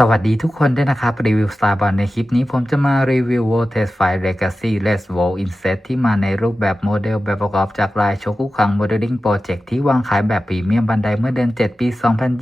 สวัสดีทุกคนด้วยนะครับ รีวิว Star b o l ในคลิปนี้ผมจะมารีวิว Voltage 5 Legacy Let's Roll Inset ที่มาในรูปแบบโมเดลแบบประกอบจากลายโชกุคัง Modeling Project ที่วางขายแบบพรีเมียมบันไดเมื่อเดือน 7 ปี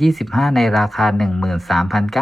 2025 ในราคา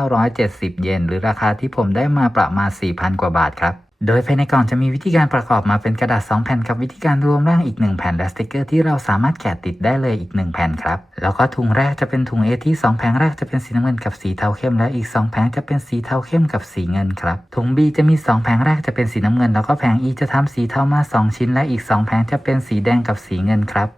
13,970 เยนหรือราคาที่ผมได้มาประมาณ 4,000 กว่าบาทครับ โดยภายในกล่องจะมีวิธีการประกอบมาเป็นกระดาษ 2 แผ่นกับวิธีการรวมร่างอีก 1 แผ่นและสติกเกอร์ที่เราสามารถแกะติดได้เลยอีก 1 แผ่นครับ แล้วก็ถุงแรกจะเป็นถุง A ที่ 2 แผงแรกจะเป็นสีน้ำเงินกับสีเทาเข้ม และอีก 2 แผงจะเป็นสีเทาเข้มกับสีเงินครับ ถุง B จะมี 2 แผงแรกจะเป็นสีน้ำเงิน แล้วก็แผง E จะทำสีเทามา 2 ชิ้น และอีก 2 แผงจะเป็นสีแดงกับสีเงินครับ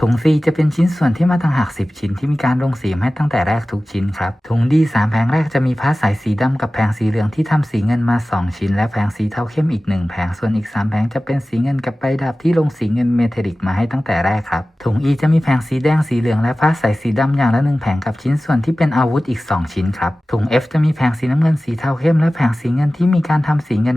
ถุง C จะเป็นชิ้นส่วนที่มาต่างหาก 10 ชิ้นที่มีการลงสีให้ตั้งแต่แรกทุกชิ้นครับ ถุง D 3 แผงแรกจะมีผ้าสายสีดำกับแผงสีเหลืองที่ทำสีเงินมา 2 ชิ้น และแผงสีเทาเข้มอีก1 แผง ส่วนอีก 3 แผงจะเป็นสีเงินกับใบดาบที่ลงสีเงินเมทัลลิกมาให้ตั้งแต่แรกครับ ถุง E จะมีแผงสีแดงสีเหลืองและผ้าสสีดำอย่างละหนึ่งแผงกับชิ้นส่วนที่เป็นอาวุธอีก 2 ชิ้นครับ ถุง F จะมีแผงสีน้ำเงินสีเทาเข้มและแผงสีเงินที่มีการทำสีเงิน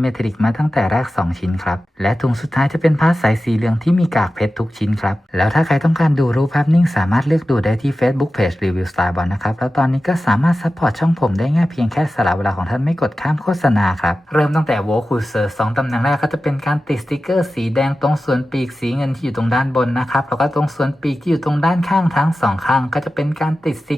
เมทัลลิกมาตั้งแต่แรก 2 ชิ้นครับ และถุงสุดท้ายจะเป็นผ้าสสีเหลืองที่มีกากเพชรทุกชิ้นครับ แล้วถ้าใครต้องการดูรูปภาพนิ่งสามารถเลือกดูได้ที่ Facebook Page Review Style Ball นะครับแล้วตอนนี้ก็สามารถซัพพอร์ตช่องผมได้ง่ายเพียงแค่สละเวลาของท่านไม่กดข้ามโฆษณาครับเริ่มตั้งแต่โวคูเซอร์ตำแหน่งแรกก็จะเป็นการติดสติกเกอร์สีแดงตรงส่วนปีกสีเงินที่อยู่ตรงด้านบนนะครับแล้วก็ตรงส่วนปีกที่อยู่ตรงด้านข้างทั้งสองข้าง ก็จะเป็นการติดสติ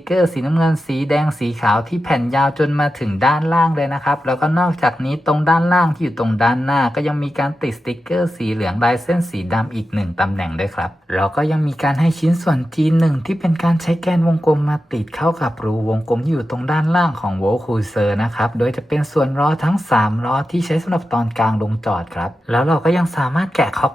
กเกอร์สีน้ำเงินสีแดงสีขาวที่แผ่นยาวจนมาถึงด้านล่างเลยนะครับแล้วก็นอกจากนี้ตรงด้านล่างที่อยู่ตรงด้านหน้า ก็ยังมีการติดสติกเกอร์สีเหลืองลายเส้นสีดำอีกหนึ่งตำแหน่งด้วยครับแล้วก็ยังมีการให้ชิ้นส่วน G1 ที่เป็นการใช้แกนวงกลมมาติดเข้ากับรูวงกลมที่อยู่ตรงด้านล่างของโวคูเซอร์นะครับโดยจะเป็นส่วนล้อทั้ง3ล้อที่ใช้สำหรับตอนกลางลงจอดครับ แล้วเราก็ยังสามารถแกะคอก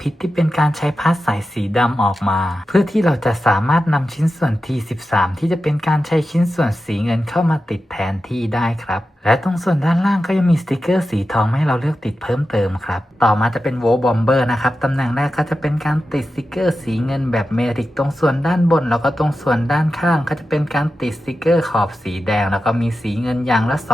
พิทที่เป็นการใช้พาสสายสีดำออกมา เพื่อที่เราจะสามารถนำชิ้นส่วน T13 ที่จะเป็นการใช้ชิ้นส่วนสีเงินเข้ามาติดแทนที่ได้ครับ และตรงส่วนด้านล่างก็ยังมีสติกเกอร์สีทองให้เราเลือกติดเพิ่มเติมครับ ต่อมาจะเป็นโวบอมเบอร์นะครับ ตำแหน่งแรกก็จะเป็นการติดสติกเกอร์สีเงินแบบเมริกตรงส่วนด้านบน แล้วก็ตรงส่วนด้านข้างก็จะเป็นการติดสติกเกอร์ขอบสีแดง แล้วก็มีสีเงินอย่างละ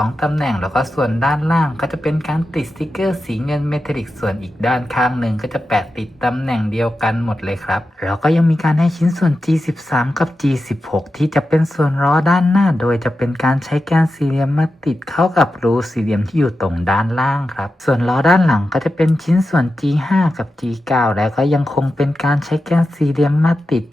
2 ตำแหน่ง แล้วก็ส่วนด้านล่างก็จะเป็นการติดสติกเกอร์สีเงินเมทัลิกส่วนอีกด้านข้างหนึ่งก็จะแปะติดตำแหน่งเดียวกันหมดเลยครับ แล้วก็ยังมีการให้ชิ้นส่วน G13 กับ G16 ที่จะเป็นส่วนล้อด้านหน้า โดยจะเป็นการใช้แกนสี่เหลี่ยมมาติดเข้ากับรูสี่เหลี่ยมที่อยู่ตรงด้านล่างครับ ส่วนล้อด้านหลังก็จะเป็นชิ้นส่วน G5 กับ G9 แล้วก็ยังคงเป็นการใช้แกนสี่เหลี่ยมมาติด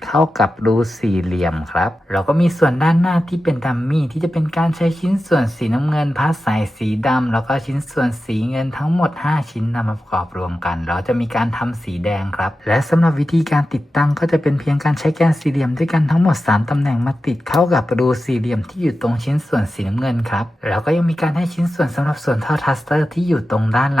เข้ากับรูสี่เหลี่ยมครับ เราก็มีส่วนด้านหน้าที่เป็นดัมมี่ที่จะเป็นการใช้ชิ้นส่วนสีน้ำเงินผ้าสายสีดำแล้วก็ชิ้นส่วนสีเงินทั้งหมด 5 ชิ้นนำมาประกอบรวมกัน เราจะมีการทำสีแดงครับ และสำหรับวิธีการติดตั้งก็จะเป็นเพียงการใช้แกนสี่เหลี่ยมด้วยกันทั้งหมด 3ตำแหน่งมาติดเข้ากับรูสี่เหลี่ยมที่อยู่ตรงชิ้นส่วนสีน้ำเงินครับแล้วก็ยังมีการให้ชิ้นส่วนสำหรับส่วนท่อทัสเตอร์ที่อยู่ตรงด้านห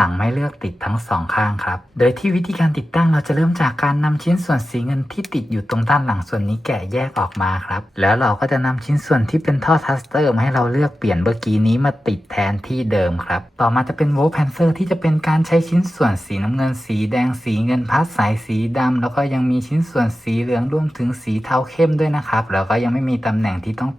ลังไม่เลือกติดทั้งสองข้างครับ โดยที่วิธีการติดตั้งเราจะเริ่มจากการนำชิ้นส่วนสีเงินที่ติดอยู่ตรงด้านหลังส่วนนี้แกะแยกออกมาครับ แล้วเราก็จะนำชิ้นส่วนที่เป็นท่อทัสเตอร์มาให้เราเลือกเปลี่ยนเมื่อกี้นี้มาติดแทนที่เดิมครับ ต่อมาจะเป็นโวลแพนเซอร์ที่จะเป็นการใช้ชิ้นส่วนสีน้ำเงิน สีแดง สีเงินพัดสายสีดำแล้วก็ยังมีชิ้นส่วนสีเหลืองรวมถึงสีเทาเข้มด้วยนะครับ แล้วก็ยังไม่มีตำแหน่งที่ต้อง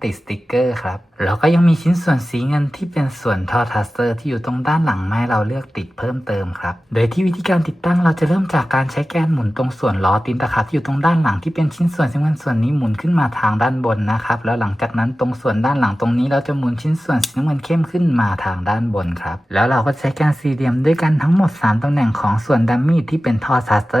ติดสติกเกอร์ครับ แล้วก็ยังมีชิ้นส่วนสีเงินที่เป็นส่วนทอทัสเตอร์ที่อยู่ตรงด้านหลังไม้เราเลือกติดเพิ่มเติมครับ โดยที่วิธีการติดตั้งเราจะเริ่มจากการใช้แกนหมุนตรงส่วนล้อตีนตะขาบที่อยู่ตรงด้านหลังที่เป็นชิ้นส่วนสีเงินส่วนนี้หมุนขึ้นมาทางด้านบนนะครับ แล้วหลังจากนั้นตรงส่วนด้านหลังตรงนี้เราจะหมุนชิ้นส่วนสีน้ำเงินเข้มขึ้นมาทางด้านบนครับ แล้วเราก็ใช้แกนสี่เหลี่ยมด้วยกันทั้งหมด 3ตำแหน่งของส่วนดัมมี่ที่เป็นทอทัสเตอ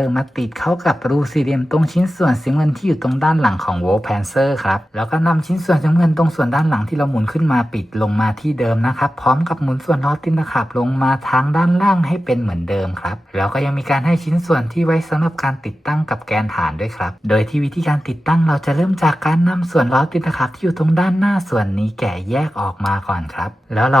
ร์มาติดเข้ากับรูสี่เหลี่ยมตรงชิ้นส่วนสีเงินที่อยู่ตรงด้านหลังของโวลแพนเซอร์ครับแล้วก็นำชิ้นส่วนสีเงินตรงส่วนด้านหลังที่เราหมุนขึ้นมาปิดลงมาที่เดิมนะครับ พร้อมกับหมุนส่วนล้อตีนตะขาบลงมาทางด้านล่างให้เป็นเหมือนเดิมครับแล้วก็ยังมีการให้ชิ้นส่วนที่ไว้สำหรับการติดตั้งกับแกนฐานด้วยครับ โดยที่วิธีการติดตั้งเราจะเริ่มจากการนำส่วนล้อตีนตะขาบที่อยู่ตรงด้านหน้าส่วนนี้แกะแยกออกมาก่อนครับ แล้วเรา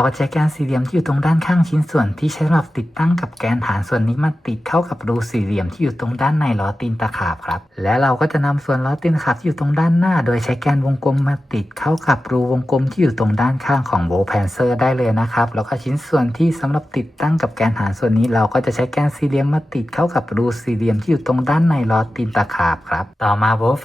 ก็ใช้แกนสี่เหลี่ยมที่อยู่ตรงด้านข้างชิ้นส่วนที่ใช้สำหรับติดตั้งกับแกนฐานส่วนนี้มาติดเข้ากับรูสี่เหลี่ยมที่อยู่ตรงด้านในล้อตีนตะขาบครับ และเราก็จะนำส่วนล้อตีนตะขาบที่อยู่ตรงด้านหน้า โดยใช้แกนวงกลมมาติดเข้ากับรูวงกลมที่อยู่ตรงด้านข้างของโวแพนเซอร์ได้เลยนะครับ แล้วก็ชิ้นส่วนที่สำหรับติดตั้งกับแกนฐานส่วนนี้ เราก็จะใช้แกนสี่เหลี่ยมมาติดเข้ากับรูสี่เหลี่ยมที่อยู่ตรงด้านในล้อตีนตะขาบครับ ต่อมาโวไฟ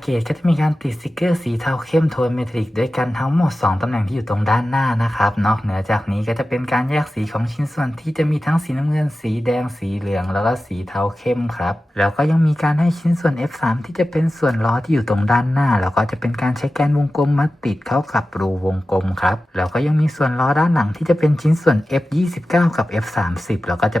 เกตก็จะมีการติดสติกเกอร์สีเทาเข้มโทนเมทัลิกด้วยกันทั้งหมด 2 ตำแหน่งที่อยู่ตรงด้านหน้านะครับ นอกเหนือจากนี้ก็จะเป็นการแยกสีของชิ้นส่วนที่จะมีทั้งสีน้ำเงิน สีแดง สีเหลือง แล้วก็สีเทาเข้มครับ แล้วก็ยังมีการให้ชิ้นส่วน F3 ที่จะเป็นส่วนล้อที่อยู่ตรงด้านหน้า แล้วก็จะเป็นการใช้แกนวงกลมมาติดเข้ากับรูวงกลมครับ แล้วก็ยังมีส่วนล้อด้านหลังที่จะเป็นชิ้นส่วน F29 กับ F30 แล้วก็จะ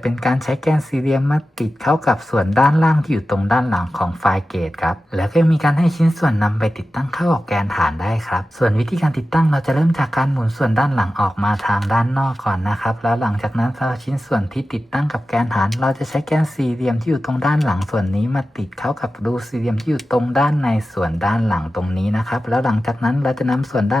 เป็นการใช้แกนสี่เหลี่ยมมาติดเข้ากับส่วนด้านล่างที่อยู่ตรงด้านหลังของไฟล์เกตครับ แล้วก็ยังมีการให้ชิ้นส่วนนำไปติดตั้งเข้ากับแกนฐานได้ครับ ส่วนวิธีการติดตั้งเราจะเริ่มจากการหมุนส่วนด้านหลังออกมาทางด้านนอกก่อนนะครับ แล้วหลังจากนั้นสำหรับชิ้นส่วนที่ติดตั้งกับแกนฐาน เราจะใช้แกนสี่เหลี่ยมที่อยู่ตรงด้านหลังส่วนนี้มาติดเข้ากับรูสี่เหลี่ยมที่อยู่ตรงด้านในส่วนด้านหลังตรงนี้นะครับ แล้วหลังจากนั้นเราจะนำส่วนด้า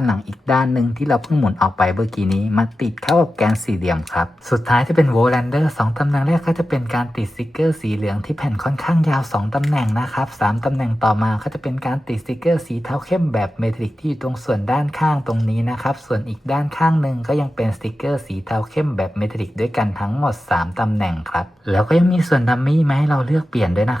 นหลังอีกด้านหนึ่งที่เราเพิ่งหมุนออกไปเมื่อกี้นี้มาติดเข้ากับแกนสี่เหลี่ยมครับ สุดท้ายจะเป็นโวลแลนเดอร์สองตำแหน่งแรกก็จะเป็นการติดสติกเกอร์สีเหลืองที่แผ่นค่อนข้างยาว 2 ตำแหน่งนะครับสามตำแหน่งต่อมาก็จะเป็นการติดสติกเกอร์สีเทาเข้มแบบเมทัลลิกที่อยู่ตรงส่วนด้านข้างตรงนี้นะครับส่วนอีกด้านข้างหนึ่งก็ยังเป็นสติกเกอร์สีเทาเข้มแบบเมทัลลิกด้วยกันทั้งหมด 3 ตำแหน่งครับแล้วก็ยังมีส่วนดัมมี่มาให้เราเลือกเปลี่ยนด้วยนะ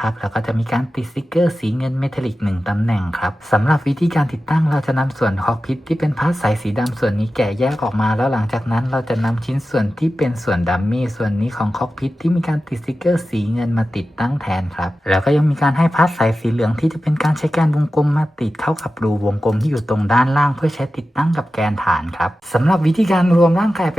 ครับแล้วก็จะมีการติดสติกเกอร์สีเงินเมทัลลิก1ตำแหน่งครับสำหรับวิธีการติดตั้งเราจะนำส่วนคอกพิทที่เป็นพาร์ทสายสีดำส่วนนี้แกะแยกออกมาแล้วหลังจากนั้นเราจะนำชิ้นส่วนที่เป็นส่วนดัมมี่ส่วนนี้ของคอกพิทที่มีการติดสติกเกอร์สีเงินมาติดตั้งแทนครับ แล้วก็ยังมีการให้พาร์ทสายสีเหลืองที่จะเป็นการใช้แกนวงกลมมาติดเข้ากับรูวงกลมที่อยู่ตรงด้านล่าง เพื่อใช้ติดตั้งกับแกนฐานครับสำหรับวิธีการรวมร่างกายเ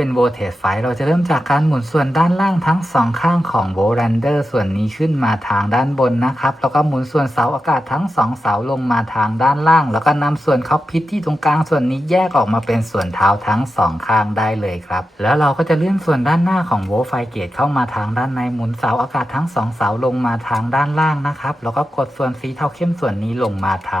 ป็นโวลเทจไฟเราจะเริ่มจากการหมุนส่วนด้านล่างทั้งสองข้างของโวลแรนเดอร์ส่วนนี้ขึ้นมาทางด้านบนนะครับแล้วก็หมุนส่วนเสาอากาศทั้งสองเสาลงมาทางด้านล่าง แล้วก็นำส่วนคอกพิทที่ตรงกลางส่วนนี้แยกออกมาเป็นส่วนเท้าทั้งสองข้างได้เลยครับ แล้วเราก็จะเลื่อนส่วนด้านหน้าของโวลไฟเกตเข้ามาทางด้านในหมุนเสาอากาศทั้งสองเสาลงมาทางด้านล่างนะครับ แล้วก็กดส่วนสีเทาเข้มส่วนนี้ลงมาทา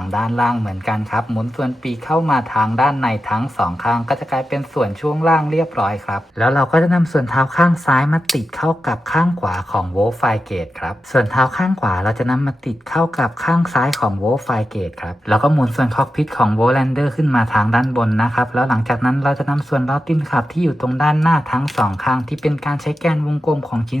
งด้านล่างเหมือนกันครับ หมุนส่วนปีเข้ามาทางด้านในทั้งสองข้าง ก็จะกลายเป็นส่วนช่วงล่างเรียบร้อยครับ แล้วเราก็จะนำส่วนเท้าข้างซ้ายมาติดเข้ากับข้างขวาของโวลไฟเกตครับ ส่วนเท้าข้างขวาเราจะนำมาติดเข้ากับข้างซ้ายของโวลไฟเกตครับ แล้วก็หมุนส่วนคอกพิทของโวลแลนเดอร์ขึ้นมาทางด้านบนนะครับ แล้วหลังจากนั้นเราจะนำส่วนล้อตินขับที่อยู่ตรงด้านหน้าทั้งสองข้าง ที่เป็นการใช้แกนวงกลมของชิ้น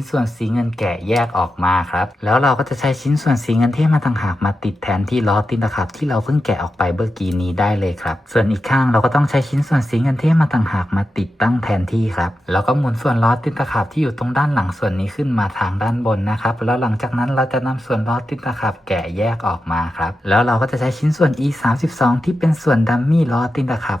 ส่วนสีเงินแกะแยกออกมาครับแล้วเราก็จะใช้ชิ้นส่วนสีเงินที่มาต่างหากมาติดแทนที่ล้อติ้นตะขับที่เราเพิ่งแกะออกไปเมื่อกี้นี้ได้เลยครับ ส่วนอีกข้างเราก็ต้องใช้ชิ้นส่วนสีเงินที่มาต่างหากมาติดตั้งแทนที่ครับแล้วก็หมุนส่วนล้อตินตะขับที่อยู่ตรงด้านหลังส่วนนี้ขึ้นมาทางด้านบนนะครับแล้วหลังจากนั้นเราจะนำส่วนล้อตินตะขับแกะแยกออกมาครับแล้วเราก็จะใช้ชิ้นส่วน e 3 2ที่เป็นส่วนดัมมี่ล้อตินตะขับ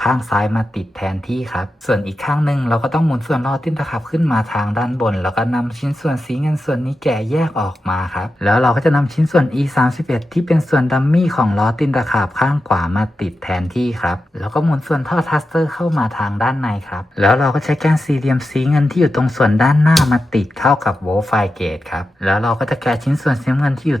ข้างซ้ายมาติดแทนที่ครับ ส่วนอีกข้างหนึ่งเราก็ต้องหมุนส่วนล้อติ้นตะขับขึ้นมาทางด้านบน แล้วก็นำชิ้นส่วนสีเงินส่วนนี้แกะแยกออกมาครับ แล้วเราก็จะนำชิ้นส่วน e 3 1ที่เป็นส่วนดัมมี่ของล้อติ้นตะขับข้างขวามาติดแทนที่ครับ แล้วก็หมุนส่วนท่อทัสเตอร์เข้ามาทางด้านในครับ แล้วเราก็ใช้แกนสี่เหลี่ยมสีเงินที่อยู่ตรงส่วนด้านหน้ามาติดเข้ากับโวลไฟเกตครับ แล้วเราก็จะแกะชิ้นส่วนสีเงินที่อยู่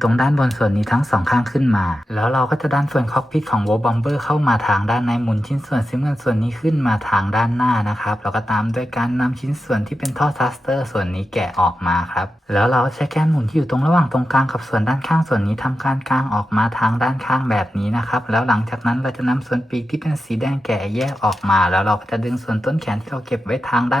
ตรงด้านบนส่วนนี้ทั้งสองข้างขึ้นมา แล้วเราก็จะดันส่วนคอกพิทของโวลบอมเบอร์เข้ามาทางด้านในหมุนชิ้นส่วนสีน้ำเงินส่วนนี้ขึ้นมาทางด้านหน้านะครับ แล้วก็ตามด้วยการนำชิ้นส่วนที่เป็นท่อทัสเตอร์ส่วนนี้แกะออกมาครับ แล้วเราใช้แกนหมุนที่อยู่ตรงระหว่างตรงกลางกับส่วนด้านข้างส่วนนี้ทำการกางออกมาทางด้านข้างแบบนี้นะครับ แล้วหลังจากนั้นเราจะนำส่วนปีกที่เป็นสีแดงแกะแยกออกมา แล้วเราก็จะดึงส่วนต้นแขนที่เราเก็บไว้ทางด้า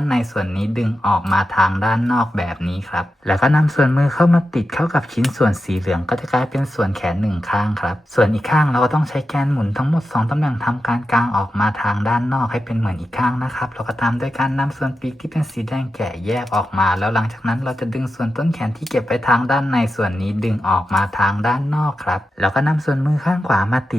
นในส่วนนี้ดึงออกมาทางด้านนอกแบบนี้ครับ แล้วก็นำส่วนมือเข้ามาติดเข้ากับชิ้นส่วนสีเหลืองก็จะกลายเป็นส่วนแขนหนึ่งข้างครับ ส่วนอีกข้างเราก็ต้องใช้แกนหมุนทั้งหมด2ตำแหน่งทำการกางออกมาทางด้านนอกให้เป็นเหมือนอีกข้างนะครับแล้วก็ตามด้วยการนำส่วนปีกที่เป็นสีแดงแก่แยกออกมา แล้วหลังจากนั้นเราจะดึงส่วนต้นแขนที่เก็บไว้ทางด้านในส่วนนี้ดึงออกมาทางด้านนอกครับ แล้วก็นำส่วนมือข้างขวามาติ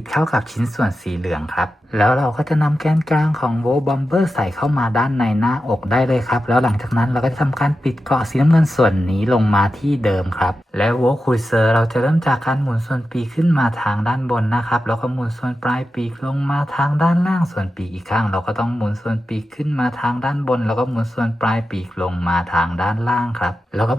ดเข้ากับชิ้นส่วนสีเหลืองครับ แล้วเราก็จะนำแกนกลางของโวลบอมเบอร์ใส่เข้ามาด้านในหน้าอกได้เลยครับ แล้วหลังจากนั้นเราก็จะทำการปิดเกาะสีน้ำเงินส่วนนี้ลงมาที่เดิมครับ และโวลคุยเซอร์เราจะเริ่มจากการหมุนส่วนปีกขึ้นมาทางด้านบนนะครับ แล้วก็หมุนส่วนปลายปีกลงมาทางด้านล่างส่วนปีกอีกข้าง เราก็ต้องหมุนส่วนปีกขึ้นมาทางด้านบน แล้วก็หมุนส่วนปลายปีกลงมาทางด้านล่างครับ แล้วก็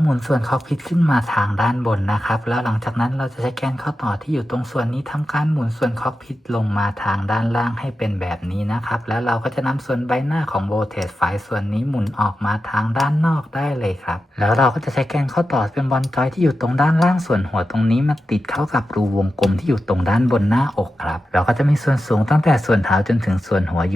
หมุนส่วนคอกพิทขึ้นมาทางด้านบนนะครับ แล้วหลังจากนั้นเราจะใช้แกนข้อต่อที่อยู่ตรงส่วนนี้ทำการหมุนส่วนคอกพิทลงมาทางด้านล่างให้เป็นแบบนี้นะครับ แล้วเราก็จะนำส่วนใบหน้าของโ o เทสไฟส่วนนี้หมุนออกมาทางด้านนอกได้เลยครับ แล้วเราก็จะใช้แกนข้อต่อเป็นบอลจอยที่อยู่ตรงด้านล่างส่วนหัวตรงนี้มาติดเข้ากับรูวงกลมที่อยู่ตรงด้านบนหน้าอกครับ เราก็จะมีส่วนสูงตั้งแต่ส่วนเท้าจนถึงส่วนหัวอ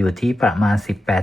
ยู่ที่ประมาณ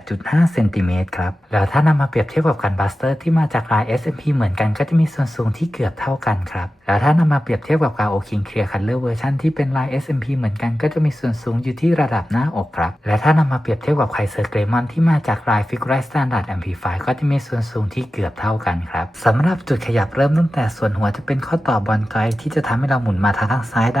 18.5เซนติเมตรครับ แล้วถ้านำมาเปรียบเทียบกับกันบัสเตอร์ที่มาจากลาย SMP เหมือนกันก็จะมีส่วนสูงที่เกือบเท่ากันครับแล้วถ้านำมาเปรียบเทียบกับกาโอคิงเคลียร์คัลเลอร์เวอร์ชันที่เป็นลาย SMP เหมือนกันก็จะมีส่วนสูงอยู่ที่ระดับหน้าอกครับ และถ้านำมาเปรียบเทียบกับไคเซอร์เกรมอนที่มาจากลายฟิกไรสแตนดาร์ดแอมพลิฟายก็จะมีส่วนสูงที่เกือบเท่ากันครับสำหรับจุดขยับเริ่มตั้งแต่ส่วนหัวจะเป็นข้อต่อบอลไกด์ที่จะทำให้เราหมุนมาทางข้างซ้ายไ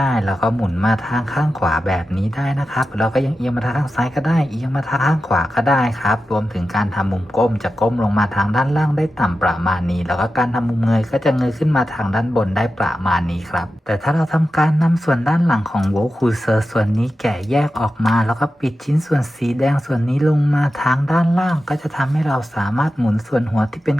ด้ แล้วก็หมุนมาทางข้างขวาแบบนี้ได้นะครับแล้วก็ยังเอียงมาทางข้างซ้ายก็ได้เอียงมาทางข้างขวาก็ได้ครับรวมถึงการทำมุมก้มจะก้มลงมาทางด้านล่างได้ต่ำประมาณนี้ แล้วก็การทำมุมเงยก็จะเงยขึ้นมาทางด้านบนได้ประมาณนี้ครับ แต่ถ้าเราทำการนำส่วนด้านหลังของโวคูเซอร์ส่วนนี้แกะแยกออกมา แล้วก็ปิดชิ้นส่วนสีแดงส่วนนี้ลงมาทางด้านล่าง ก็จะทำให้เราสามารถหมุนส่วนหัวที่เป็น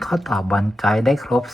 ข้อต่อบอลจอยได้ครบ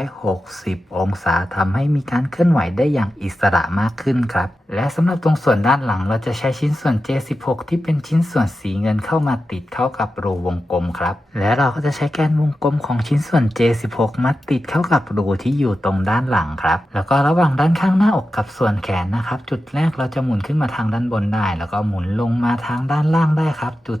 360 องศาทำให้มีการเคลื่อนไหวได้อย่างอิสระมากขึ้นครับและสำหรับตรงส่วนด้านหลังเราจะใช้ชิ้นส่วน J16 ที่เป็นชิ้นส่วนสีเงินเข้ามาติดเข้ากับรูวงกลมครับ และเราก็จะใช้แกนวงกลมของชิ้นส่วน J16 มาติดเข้ากับรูที่อยู่ตรงด้านหลังครับ แล้วก็ระหว่างด้านข้างหน้าอกกับส่วนแขนนะครับ จุดแรกเราจะหมุนขึ้นมาทางด้านบนได้ แล้วก็หมุนลงมาทางด้านล่างได้ครับ จุด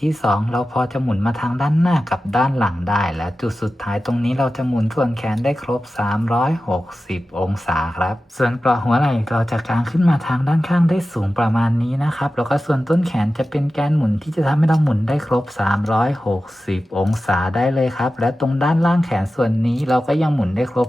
ที่ 2 เราพอจะหมุนมาทางด้านหน้ากับด้านหลังได้ และจุดสุดท้ายตรงนี้เราจะหมุนส่วนแขนได้ครบ 360 องศาครับ ส่วนเปลาะหัวไหล่เราจะกางขึ้นมาทางด้านข้างได้สูงประมาณนี้นะครับ แล้วก็ส่วนต้นแขนจะเป็นแกนหมุนที่จะทำให้เราหมุนได้ครบ 360 องศาได้เลยครับ และตรงด้านล่างแขนส่วนนี้เราก็ยังหมุนได้ครบ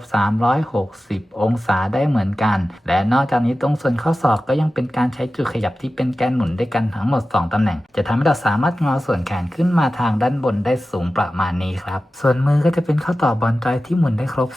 360องศาได้เหมือนกัน และนอกจากนี้ตรงส่วนข้อศอกก็ยังเป็นการใช้จุดขยับที่เป็นแกนหมุนด้วยกันทั้งหมด 2ตำแหน่ง จะทำให้เราสามารถงอส่วนแขนขึ้นมาทางด้านบนได้สูงประมาณนี้ครับ ส่วนมือก็จะเป็นข้อต่อบอลจอยที่หมุนได้ครบ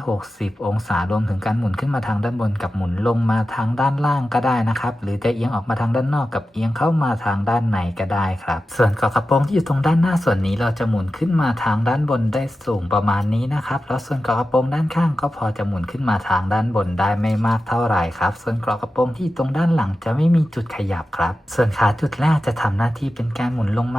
360 องศารวมถึงการหมุนขึ้นมาทางด้านบนกับหมุนลงมาทางด้านล่างก็ได้นะครับ หรือจะเอียงออกมาทางด้านนอกกับเอียงเข้ามาทางด้านในก็ได้ครับ ส่วนกกระโปรงที่อยู่ตรงด้านหน้าส่วนนี้เราจะหมุนขึ้นมาทางด้านบนได้สูงประมาณนี้นะครับ แล้วส่วนกกระโปรงด้านข้างก็พอจะหมุนขึ้นมาทางด้านบนได้ไม่มากเท่าไหร่ครับ ส่วนกาะกระโปรงที่ตรงด้านหลังจะไม่มีจุดขยับครับ ส่วนขาจุดแรกจะทำหน้าที่เป็นการหมุนลงม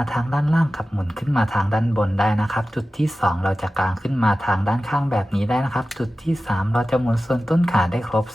าทางด้านล่างกับหมุนขึ้นมาทางด้านบนได้นะครับ จุดที่ 2 เราจะกางขึ้นมาทางด้านข้างแบบนี้ได้นะครับ จุดที่ 3 เราจะหมุนส่วนต้นขาได้ครบ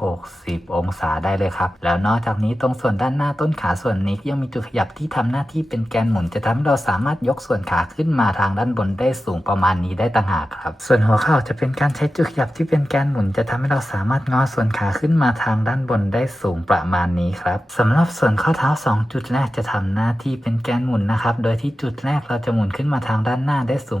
360 องศาได้เลยครับ แล้วนอกจากนี้ตรงส่วนด้านหน้าต้นขาส่วนนี้ยังมีจุดขยับที่ทำหน้าที่เป็นแกนหมุนจะทำให้เราสามารถยกส่วนขาขึ้นมาทางด้านบนได้สูงประมาณนี้ได้ต่างหากครับ ส่วนหัวเข่าจะเป็นการใช้จุดขยับที่เป็นแกนหมุนจะทำให้เราสามารถงอส่วนขาขึ้นมาทางด้านบนได้สูงประมาณนี้ครับสำหรับส่วนข้อเท้า 2 จุดแรกจะทำหน้าที่เป็นแกนหมุนนะครับ โดยที่จุดแรกเราจะหมุนขึ้นมาทางด้านหน้าได้สูง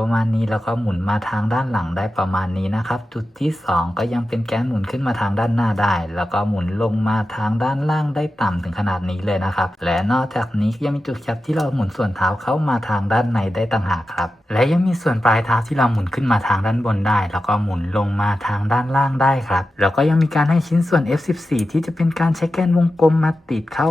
ประมาณนี้ แล้วก็หมุนมาทางด้านหลังได้ประมาณนี้นะครับ จุดที่ 2 ก็ยังเป็นแกนหมุนขึ้นมาทางด้านหน้าได้ แล้วก็หมุนลงมาทางด้านล่างได้ต่ำถึงขนาดนี้เลยนะครับ และนอกจากนี้ยังมีจุดขยับที่เราหมุนส่วนเท้าเข้ามาทางด้านในได้ต่างหากครับ และยังมีส่วนปลายเท้าที่เราหมุนขึ้นมาทางด้านบนได้ แล้วก็หมุนลงมาทางด้านล่างได้ครับแล้วก็ยังมีการให้ชิ้นส่วน F14 ที่จะเป็นการใช้แกนวงกลมมาติดเข้า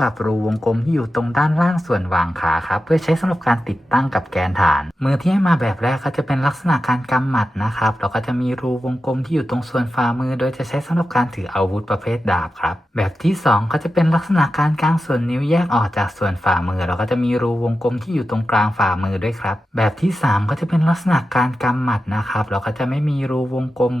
กับรูวงกลมที่อยู่ตรงด้านล่างส่วนวางขาครับเพื่อใช้สำหรับการติดตั้งกับแกนฐาน มือที่ให้มาแบบแรกก็จะเป็นลักษณะการกำหมัดนะครับแล้วก็จะมีรูวงกลมที่อยู่ตรงส่วนฝ่ามือ โดยจะใช้สำหรับการถืออาวุธประเภทดาบครับแบบที่ 2 ก็จะเป็นลักษณะการกางส่วนนิ้วแยกออกจากส่วนฝ่ามือแล้วก็จะมีรูวงกลมที่อยู่ตรงกลางฝ่ามือด้วยครับแบบที่ 3 ก็จะเป็นลักษณะการกำหมัดนะครับแล้วก็จะไม่มีรูวงกลมเ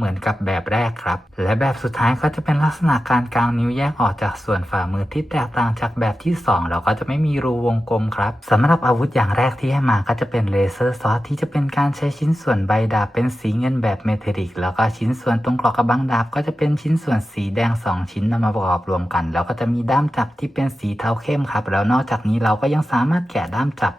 หมือนกับแบบแรกครับ และแบบสุดท้ายก็จะเป็นลักษณะการกางนิ้วแยกออกจากส่วนฝ่ามือที่แตกต่างจากแบบที่2แล้วก็จะไม่มีรูวงกลมครับสำหรับอาวุธอย่างแรกที่ให้มาก็จะเป็นเลเซอร์ซอสที่จะเป็นการใช้ชิ้นส่วนใบดาบเป็นสีเงินแบบเมทัลลิก แล้วก็ชิ้นส่วนตรงกรอกกระบังดาบก็จะเป็นชิ้นส่วนสีแดง 2 ชิ้นนำมาประกอบรวมกัน แล้วก็จะมีด้ามจับที่เป็นสีเทาเข้มครับแล้วนอกจากนี้เราก็ยังสามารถแกะด้ามจับ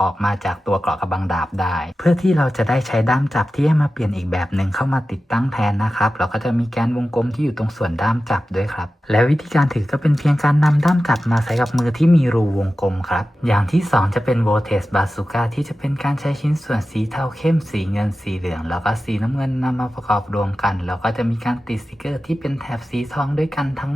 ออกมาจากตัวกรอกกระบังดาบได้ เพื่อที่เราจะได้ใช้ด้ามจับที่ให้มาเปลี่ยนอีกแบบหนึ่งเข้ามาติดตั้งแทนนะครับเราก็จะมีแกนวงกลมที่อยู่ตรงส่วนด้ามจับด้วยครับ และวิธีการถือก็เป็นเพียงการนำด้ามจับมาใส่กับมือที่มีรูวงกลมครับ อย่างที่ 2 จะเป็น v o l t a g e Bazooka ที่จะเป็นการใช้ชิ้นส่วนสีเทาเข้มสีเงินสีเหลือง แล้วก็สีน้ำเงินนำมาประกอบรวมกัน แล้วก็จะมีการติดสติกเกอร์ที่เป็นแถบสีทองด้วยกันทั้ง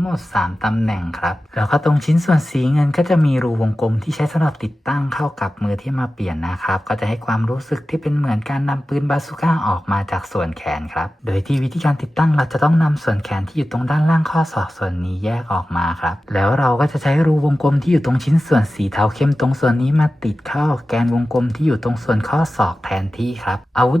หมด 3ตำแหน่งครับ แล้วก็ตรงชิ้นส่วนสีเงินก็จะมีรูวงกลมที่ใช้สำหรับติดตั้งเข้ากับมือที่มาเปลี่ยนนะครับ ก็จะให้ความรู้สึกที่เป็นเหมือนการนำปืนบาซูก้าออกมาจากส่วนแขนครับ โดยที่วิธีการติดตั้งเราจะต้องนำส่วนแขนที่อยู่ตรงด้านล่างข้อศอกส่วนนี้แยกออกมาครับ แล้วเราก็จะใช้รูวงกลมที่อยู่ตรงชิ้นส่วนสีเทาเข้มตรงส่วนนี้มาติดเข้าแกนวงกลมที่อยู่ตรงส่วนข้อศอกแทนที่ครับอาวุธ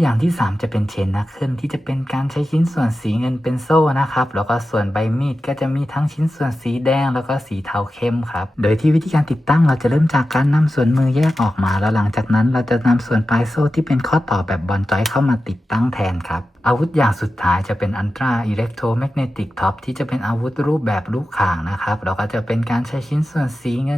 อย่างที่ 3 จะเป็นเชนนักขึ้นที่จะเป็นการใช้ชิ้นส่วนสีเงินเป็นโซ่นะครับแล้วก็ส่วนใบมีดก็จะมีทั้งชิ้นส่วนสีแดงแล้วก็สีเทาเข้มครับโดยที่วิธีการติดตั้งเราจะเริ่มจากการนำส่วนมือแยกออกมา แล้วหลังจากนั้นเราจะนำส่วนปลายโซ่ที่เป็นข้อต่อแบบบอลจอยเข้ามาติดตั้งแทนครับ อาวุธอย่างสุดท้ายจะเป็น Ultra Electromagnetic Top ที่จะเป็นอาวุธรูปแบบลูกข่างนะครับแล้วก็จะเป็นการใช้ชิ้นส่วนสีเงิ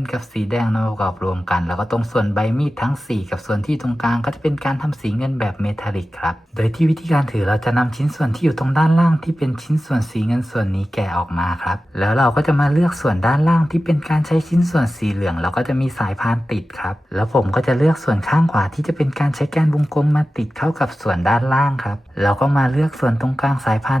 นกับสีแดงมาประกอบรวมกัน แล้วก็ตรงส่วนใบมีดทั้ง 4 กับส่วนที่ตรงกลางก็จะเป็นการทำสีเงินแบบเมทัลลิกครับ โดยที่วิธีการถือเราจะนำชิ้นส่วนที่อยู่ตรงด้านล่างที่เป็นชิ้นส่วนสีเงินส่วนนี้แกะออกมาครับ แล้วเราก็จะมาเลือกส่วนด้านล่างที่เป็นการใช้ชิ้นส่วนสีเหลืองเราก็จะมีสายพานติดครับ แล้วผมก็จะเลือกส่วนข้างขวาที่จะเป็นการใช้แกนวงกลมมาติดเข้ากับส่วนด้านล่างครับแล้วก็มาเลือกส่วนตรงกลางสายพาน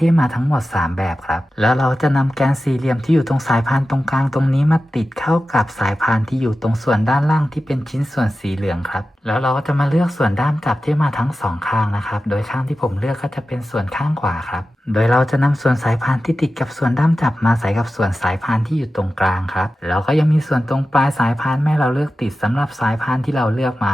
ที่มาทั้งหมด 3 แบบครับ แล้วเราจะนำแกนสี่เหลี่ยมที่อยู่ตรงสายพานตรงกลางตรงนี้มาติดเข้ากับสายพานที่อยู่ตรงส่วนด้านล่างที่เป็นชิ้นส่วนสีเหลืองครับ แล้วเราก็จะมาเลือกส่วนด้ามจับที่มาทั้งสองข้างนะครับ โดยข้างที่ผมเลือกก็จะเป็นส่วนข้างขวาครับ โดยเราจะนำส่วนสายพานที่ติดกับส่วนด้ามจับมาใส่กับส่วนสายพานที่อยู่ตรงกลางครับ แล้วก็ยังมีส่วนตรงปลายสายพานแม่เราเลือกติดสำหรับสายพานที่เราเลือกมา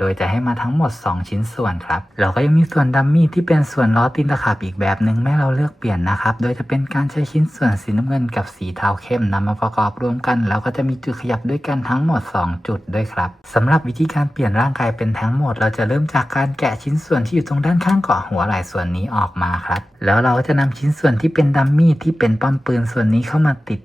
โดยจะให้มาทั้งหมด 2 ชิ้นส่วนครับ เราก็ยังมีส่วนดัมมี่ที่เป็นส่วนล้อตีนตะขาบอีกแบบหนึ่งแม่เราเลือกเปลี่ยนนะครับ โดยจะเป็นการใช้ชิ้นส่วนสีน้ำเงินกับสีเทาเข้มนำมาประกอบรวมกัน แล้วก็จะมีจุดขยับด้วยกันทั้งหมด 2 จุดด้วยครับสำหรับวิธีการเปลี่ยนร่างกายเป็นทั้งหมด เราจะเริ่มจากการแกะชิ้นส่วนที่อยู่ตรงด้านข้างเกาะหัวไหล่ส่วนนี้ออกมาครับ แล้วเราก็จะนำชิ้นส่วนที่เป็นดัมมี่ที่เป็นป้อมปืนส่วนนี้เข้ามาติด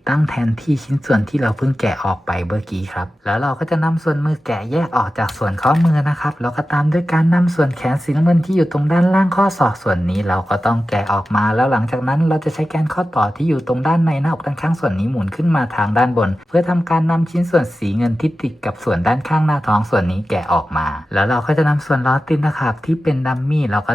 ตั้งแทนที่ชิ้นส่วนที่เราเพิ่งแกะออกไปเมื่อกี้ครับ แล้วเราก็จะนำส่วนมือแกะแยกออกจากส่วนข้อมือนะครับ แล้วก็ตามด้วยการนำส่วนแขนสีน้ำเงินที่อยู่ตรงด้านล่างข้อศอกส่วนนี้ เราก็ต้องแกะออกมา แล้วหลังจากนั้นเราจะใช้แกนข้อต่อที่อยู่ตรงด้านในหน้าอกด้านข้างส่วนนี้หมุนขึ้นมาทางด้านบน เพื่อทำการนำชิ้นส่วนสีเงินที่ติดกับส่วนด้านข้างหน้าท้องส่วนนี้แกะออกมาแล้วเราก็จะนำส่วนล้อตีนตะขาบที่เป็นดัมมี่แล้วก็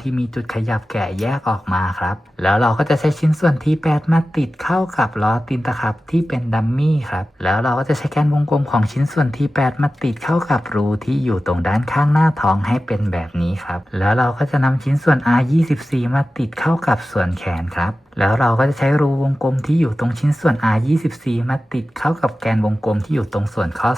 ที่มีจุดขยับแกะแยกออกมาครับ แล้วเราก็จะใช้ชิ้นส่วนที่แปดมาติดเข้ากับล้อตีนตะขับที่เป็นดัมมี่ครับ แล้วเราก็จะใช้แกนวงกลมของชิ้นส่วนที่8มาติดเข้ากับรูที่อยู่ตรงด้านข้างหน้าท้องให้เป็นแบบนี้ครับ แล้วเราก็จะนำชิ้นส่วน R24 มาติดเข้ากับส่วนแขนครับ แล้วเราก็จะใช้รูวงกลมที่อยู่ตรงชิ้นส่วน R24 มาติดเข้ากับแกนวงกลมที่อยู่ตรงส่วนข้อ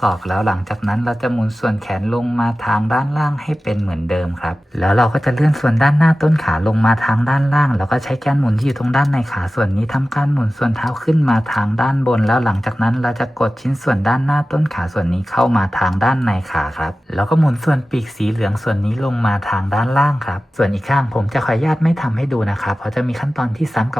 ศอก แล้วหลังจากนั้นเราจะหมุนส่วนแขนลงมาทางด้านล่างให้เป็นเหมือนเดิมครับ แล้วเราก็จะเลื่อนส่วนด้านหน้าต้นขาลงมาทางด้านล่าง แล้วก็ใช้แกนหมุนที่อยู่ตรงด้านในขาส่วนนี้ทำการหมุนส่วนเท้าขึ้นมาทางด้านบน แล้วหลังจากนั้นเราจะกดชิ้นส่วนด้านหน้าต้นขาส่วนนี้เข้ามาทางด้านในขาครับ แล้วก็หมุนส่วนปีกสีเหลืองส่วนนี้ลงมาทางด้านล่างครับ ส่วนอีกข้างผมจะขออนุญาตไม่ทำให้ดูนะครับเพราะจะมีขั้นตอนที่ซ้ำกับ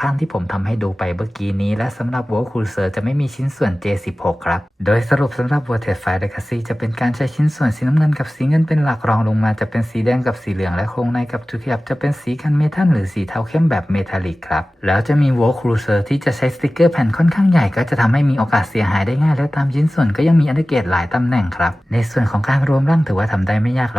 ข้างที่ผมทำให้ดูไปเมื่อกี้นี้ และสำหรับ w o r l d Cruiser จะไม่มีชิ้นส่วน J16 ครับ โดยสรุปสำหรับ Vortex Fire Legacy จะเป็นการใช้ชิ้นส่วนสีน้ำเงินกับสีเงินเป็นหลักรองลงมาจะเป็นสีแดงกับสีเหลืองและโครงในกับจุดขยับจะเป็นสีกันเมทัลหรือสีเทาเข้มแบบเมทัลลิกครับ แล้วจะมี w o r l d Cruiser ที่จะใช้สติกเกอร์แผ่นค่อนข้างใหญ่ก็จะทำให้มีโอกาสเสียหายได้ง่ายและตามชิ้นส่วนก็ยังมีอันเดอร์เกตหลายตำแหน่งครับ ในส่วนของการรวมร่างถือว่าทำได้ไม่ยากเร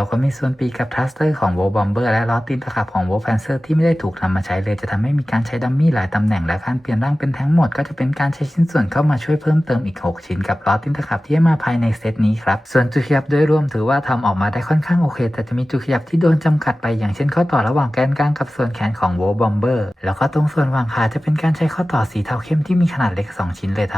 าก็มีส่วนปีกกับทรัสเตอร์ของ w o r l d Bomber และล้อตีนตะขับของ w o r l d Panzer ที่ไม่ได้ถูกนำมาใช้เลยจะทำให้มีการใช้ดัมมีหลายตำแหน่งและการเปลี่ยนร่างเป็นทั้งหมด ก็จะเป็นการใช้ชิ้นส่วนเข้ามาช่วยเพิ่มเติมอีก 6 ชิ้นกับล้อตีนตะขับที่มาภายในเซตนี้ครับ ส่วนจุดขยับโดยรวมถือว่าทำออกมาได้ค่อนข้างโอเค แต่จะมีจุดขยับที่โดนจำกัดไปอย่างเช่นข้อต่อระหว่างแกนกลางกับส่วนแขนของ w o r l d Bomber แล้วก็ตรงส่วนวางขาจะเป็นการใช้ข้อต่อสีเทาเข้มที่มีขนาดเล็ก 2 ชิ้นเลยท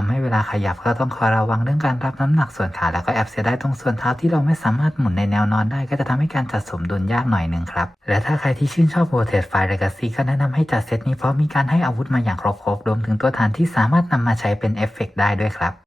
ำให้เวลาขยับก็ต้องคอยระวังเรื่องการรับน้ำหนักส่วนขาแล้วก็แอบเสียได้ตรงส่วนเท้าที่เราไม่สามารถหมุนในแนวนอนได้ ก็จะทำให้การจัดสมดุลยากหน่อยหนึ่งครับและถ้าใครที่ชื่นชอบ v o r t e x Fire Legacy ก็แนะนำให้จัดเซตนี้เพราะมีการให้อาวุธมาอย่างครบครวมถึงตัวฐานที่สามารถนำมาใช้เป็นเอฟเฟกต์ได้ด้วยครับ